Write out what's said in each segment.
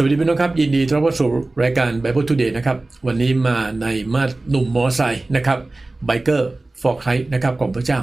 สวัสดีพี่น้องครับ ยินดีต้อนรับสู่รายการ Bible Today นะครับ วันนี้มาในมาดหนุ่มมอไซค์นะครับไบเกอร์ฟอร์ไคนะครับของพระเจ้า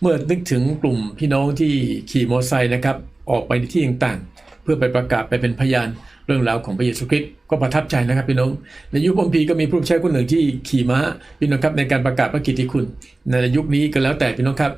เมื่อนึกถึงกลุ่มพี่น้องที่ขี่มอไซค์นะครับออกไปในที่ต่างๆ เพื่อไปประกาศไปเป็นพยานเรื่องราวของพระเยซูคริสต์ก็ประทับใจนะครับพี่น้อง ในยุคพมพีก็มีผู้ใช้คนหนึ่งที่ขี่ม้าพี่น้องครับในการประกาศพระกิตติคุณ ในยุคนี้ก็แล้วแต่พี่น้องครับ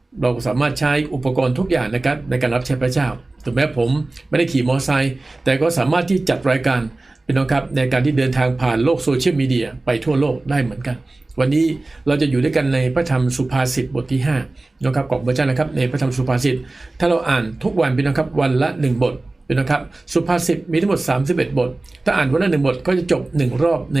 เราสามารถใช้อุปกรณ์ทุกอย่างนะครับในการรับใช้พระเจ้าถึงแม้ผมไม่ได้ขี่มอเตอร์ไซค์แต่ก็สามารถที่จัดรายการเป็นน้องครับในการที่เดินทางผ่านโลกโซเชียลมีเดียไปทั่วโลกได้เหมือนกัน วันนี้เราจะอยู่ด้วยกันในพระธรรมสุภาษิตบทที่5นะครับของพระเจ้านะครับในพระธรรมสุภาษิตถ้าเราอ่านทุกวันเป็นน้องครับวันละ 1 บทเป็นน้องครับสุภาษิตมีทั้งหมด 31 บท ถ้าอ่านวันละหนึ่งบทก็จะจบ 1 รอบใน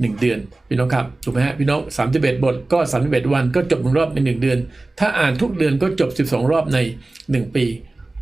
1 เดือนพี่น้องครับถูกไหมฮะพี่น้อง31บทก็31วันก็จบหนึ่งรอบใน 1 เดือน ถ้าอ่านทุกเดือนก็จบ 12 รอบใน 1 ปี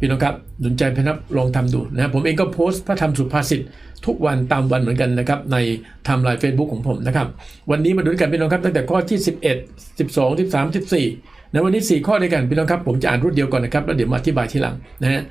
พี่น้องครับสนใจพนับลองทำดูนะผมเองก็โพสต์พระธรรมสุภาษิตทุกวันตามวันเหมือนกันนะครับในไทม์ไลน์เฟซบุ๊กของผมนะครับวันนี้มาดูด้วยกันพี่น้องครับตั้งแต่ข้อที่ 11 12 13 14นะวันนี้ 4 ข้อด้วยกันพี่น้องครับผมจะอ่านรวดเดียวก่อนนะครับแล้วเดี๋ยวมาอธิบายทีหลังนะฮะ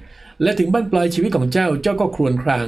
และถึงบ้านปลายชีวิตของเจ้าเจ้าก็ครวญคราง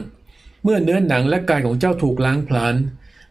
เมื่อเนื้อหนังและกายของเจ้าถูกล้างผลาญ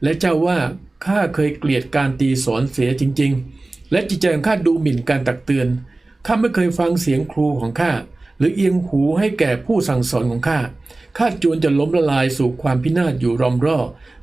และเจ้าว่าข้าเคยเกลียดการตีสอนเสียจริง ๆ และจิตใจของข้าดูหมิ่นการตักเตือนข้าไม่เคยฟังเสียงครูของข้าหรือเอียงหูให้แก่ผู้สั่งสอนของข้าข้าจวนจะล้มละลายสู่ความพินาศอยู่รอมรอ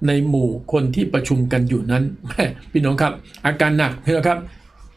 ในหมู่คนที่ประชุมกันอยู่นั้นแม่พี่น้องครับ อาการหนักพี่น้องครับ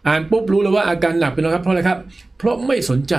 อ่านปุ๊บรู้เลยว่าอาการหนักเป็นนะครับเพราะอะไรครับ เพราะไม่สนใจ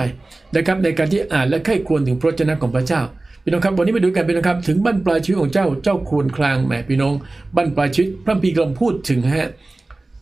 นะครับในการที่อ่านและใคร่ควรถึงพระเจ้าของพระเจ้า พี่น้องครับวันนี้มาดูกันพี่น้องครับ ถึงบั้นปลายชีวิตของเจ้าเจ้าควรคลางแหมพี่น้องบั้นปลายชีวิตพระพีกำลังพูดถึงฮะ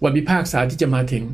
วันพิพากษาที่จะมาถึง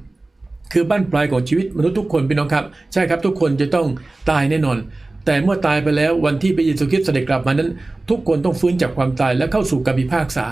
คือบั้นปลายของชีวิตมนุษย์ทุกคนพี่น้องครับ ใช่ครับทุกคนจะต้องตายแน่นอน แต่เมื่อตายไปแล้ววันที่พระเยซูคริสต์เสด็จกลับมานั้น ทุกคนต้องฟื้นจากความตายและเข้าสู่การพิพากษา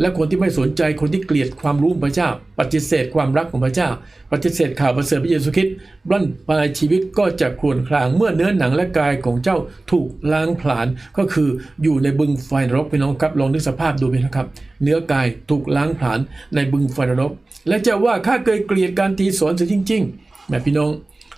และคนที่ไม่สนใจคนที่เกลียดความรู้ของพระเจ้า ปฏิเสธความรักของพระเจ้า ปฏิเสธข่าวประเสริฐพระเยซูคริสต์บั้นปลายชีวิตก็จะควญครางเมื่อเนื้อหนังและกายของเจ้าถูกล้างผลาญก็คืออยู่ในบึงไฟนรกพี่น้องครับลองนึกสภาพดูพี่นะครับ เนื้อกายถูกล้างผลาญในบึงไฟนรก และจะว่าข้าเคยเกลียดการตีสอนเสียจริงๆแม่พี่น้อง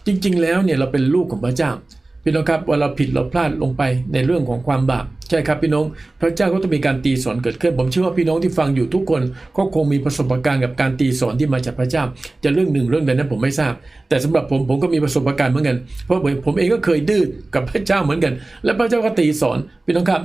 จริง ๆ แล้วเนี่ยเราเป็นลูกของพระเจ้า พี่น้องครับว่าเราผิดเราพลาดลงไปในเรื่องของความบาปใช่ครับพี่น้อง พระเจ้าก็ต้องมีการตีสอนเกิดขึ้น ผมเชื่อว่าพี่น้องที่ฟังอยู่ทุกคน ก็คงมีประสบการณ์กับการตีสอนที่มาจากพระเจ้า จะเรื่องหนึ่งเรื่องใดนั้นผมไม่ทราบ แต่สำหรับผมผมก็มีประสบการณ์เหมือนกัน เพราะผมเองก็เคยดื้อกับพระเจ้าเหมือนกัน และพระเจ้าก็ตีสอนพี่น้องครับ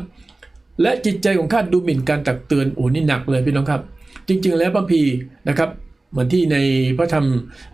และจิตใจของข้าดูหมิ่นการตักเตือนโอ้นี่หนักเลยพี่น้องครับ จริง ๆ แล้วพระพีนะครับ เหมือนที่ในพระธรรม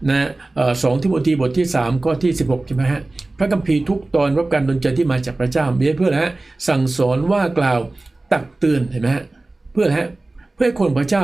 นะสองทิโมธีบทที่ 3 ข้อที่ 16ใช่ไหมฮะพระคัมภีร์ทุกตอนรับการดลใจที่มาจากพระเจ้ามีเพื่อนะฮะสั่งสอนว่ากล่าวตักเตือนเห็นไหมฮะเพื่อนะฮะเพื่อให้คนพระเจ้า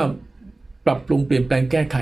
ปรับปรุงเปลี่ยนแปลงแก้ไข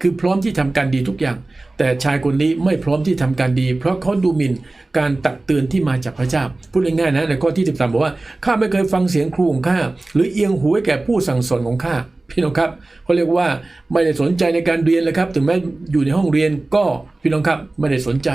คือพร้อมที่ทำการดีทุกอย่าง แต่ชายคนนี้ไม่พร้อมที่ทำการดี เพราะเขาดูหมิ่นการตักเตือนที่มาจากพระเจ้าพูดง่ายๆนะในข้อที่ 13บอกว่าข้าไม่เคยฟังเสียงครูของข้าหรือเอียงหูให้แก่ผู้สั่งสอนของข้า พี่น้องครับเขาเรียกว่าไม่ได้สนใจในการเรียนเลยครับ ถึงแม้อยู่ในห้องเรียนก็พี่น้องครับไม่ได้สนใจ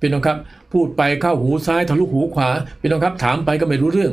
พี่น้องครับ พูดไปเข้าหูซ้ายทะลุหูขวาพี่น้องครับถามไปก็ไม่รู้เรื่อง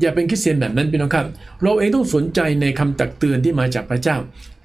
อย่าเป็นคริสเตียนแบบนั้นพี่น้องครับ เราเองต้องสนใจในคำตักเตือนที่มาจากพระเจ้า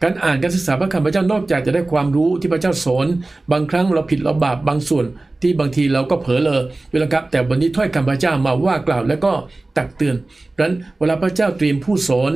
การอ่านการศึกษาพระคำพระเจ้านอกจากจะได้ความรู้ที่พระเจ้าสอนบางครั้งเราผิดเราบาปบางส่วน ที่บางทีเราก็เผลอเลยพี่น้องครับ แต่วันนี้ถ้อยคำพระเจ้ามาว่ากล่าวแล้วก็ตักเตือนดังนั้นเวลาพระเจ้าเตรียมผู้สอน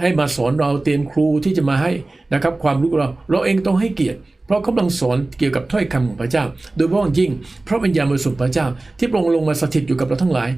ให้มาสอนเราเตรียมครูที่จะมาให้นะครับ ความรู้เราเราเองต้องให้เกียรติเพราะเขากำลังสอนเกี่ยวกับถ้อยคำของพระเจ้า โดยเฉพาะองยิ่งเพราะวิญญาณบริสุทธิ์พระเจ้า ที่พระองค์ลงมาสถิตอยู่กับเราทั้งหลาย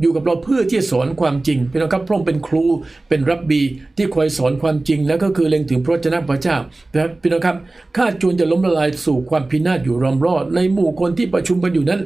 อยู่กับเราเพื่อที่สอนความจริงพี่น้องครับพระองค์เป็นครูเป็นรับบีที่คอยสอนความจริงแล้วก็คือเล็งถึงพระเจ้าพระเจ้านะครับพี่น้องครับข้าจวนจะล้มละลายสู่ความพินาศอยู่รอมรอด ในหมู่คนที่ประชุมกันอยู่นั้น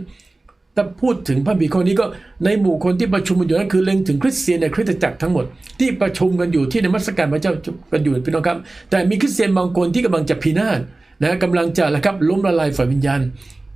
ถ้าพูดถึงพระบีข้อนี้ก็ในหมู่คนที่ประชุมกันอยู่นั้นคือเล็งถึงคริสเตียนในคริสตจักรทั้งหมดที่ประชุมกันอยู่ที่ในมัสการพระเจ้ากันอยู่พี่น้องครับ แต่มีคริสเตียนบางคนที่กำลังจะพินาศนะกำลังจะละครับล้มละลายฝ่ายวิญญาณ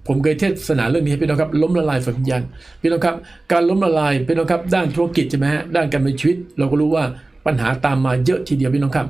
ผมเคยเทศนาเรื่องนี้ให้พี่น้องครับล้มละลายฝ่ายวิญญาณพี่น้องครับ การล้มละลายพี่น้องครับ ด้านธุรกิจใช่ไหมฮะด้านการเป็นชีวิต เราก็รู้ว่าปัญหาตามมาเยอะทีเดียวพี่น้องครับ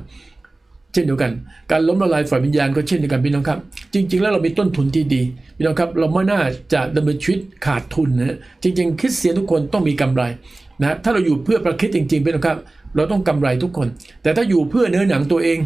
เช่นเดียวกัน การล้มละลายฝ่ายวิญญาณก็เช่นเดียวกันพี่น้องครับ จริง ๆ แล้วเรามีต้นทุนที่ดีพี่น้องครับ เราไม่น่าจะดำเนินชีวิตขาดทุนนะจริง ๆคริสเตียนทุกคนต้องมีกำไรนะถ้าเราอยู่เพื่อประคิดจริงๆพี่น้องครับ เราต้องกำไรทุกคน แต่ถ้าอยู่เพื่อเนื้อหนังตัวเอง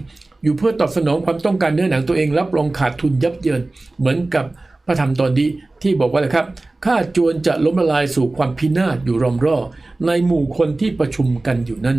อยู่เพื่อตอบสนองความต้องการเนื้อหนังตัวเอง รับรองขาดทุนยับเยินเหมือนกับ พระธรรมตอนนี้ที่บอกว่าอะไรครับ ข้าจวนจะล้มละลายสู่ความพินาศอยู่รอมรอในหมู่คนที่ประชุมกันอยู่นั้น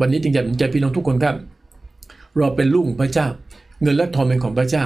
วันนี้จึงอยากหนุนใจพี่น้องทุกคนครับ เราเป็นลูกของพระเจ้า เงินและทองเป็นของพระเจ้า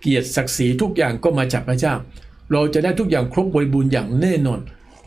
เกียรติศักดิ์ศรีทุกอย่างก็มาจากพระเจ้า เราจะได้ทุกอย่างครบบริบูรณ์อย่างแน่นอน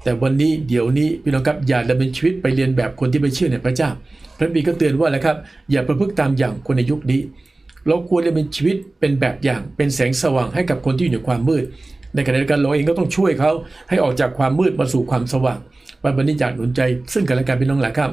แต่วันนี้เดี๋ยวนี้พี่น้องครับอย่าดำเนินชีวิตไปเรียนแบบคนที่ไม่เชื่อในพระเจ้า พระบีร์ก็เตือนว่าแหละครับ อย่าประพฤติตามอย่างคนในยุคนี้ เราควรจะเป็นชีวิตเป็นแบบอย่างเป็นแสงสว่างให้กับคนที่อยู่ในความมืด ในขณะเดียวกันเราเองก็ต้องช่วยเขาให้ออกจากความมืดมาสู่ความสว่างวันนี้อยากหนุนใจ ซึ่งกันและกันพี่น้องหลายครับ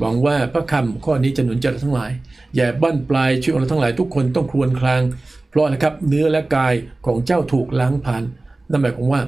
หวังว่าพระคำข้อนี้จะหนุนใจเราทั้งหลาย อย่าบั้นปลายชีวิตเราทั้งหลายทุกคนต้องครวญคราง เพราะนะครับเนื้อและกายของเจ้าถูกล้างผ่านนั่นหมายความว่า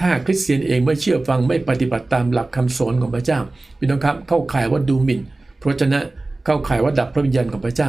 ถ้าคริสเตียนเองไม่เชื่อฟังไม่ปฏิบัติตามหลักคำสอนของพระเจ้าพี่น้องครับเข้าข่ายว่าดูหมิ่น เพราะฉะนั้น เข้าข่ายว่าดับพระวิญญาณของพระเจ้า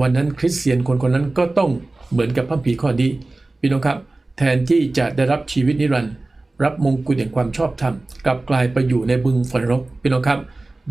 วันนั้นคริสเตียนคนคนนั้นก็ต้องเหมือนกับพระผีข้อนี้พี่น้องครับแทนที่จะได้รับชีวิตนิรันดร์รับมงกุฎแห่งความชอบธรรมกลับกลายไปอยู่ในบึงไฟนรกพี่น้องครับ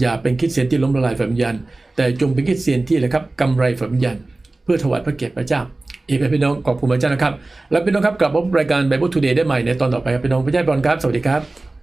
อย่าเป็นคริสเตียนที่ล้มละลายฝ่ายวิญญาณ แต่จงเป็นคริสเตียนที่นะครับกำไรฝ่ายวิญญาณ เพื่อถวายพระเกียรติพระเจ้าเอเมนพี่น้องขอบคุณพระเจ้านะครับ และพี่น้องครับกลับพบรายการ Bible Today ได้ใหม่ในตอนต่อไปครับพี่น้องพระเจ้าบอลครับ สวัสดีครับ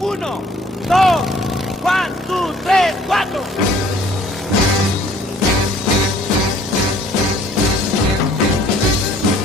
Uno, dos, one, two, tres, cuatro.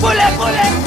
¡Pule, pule!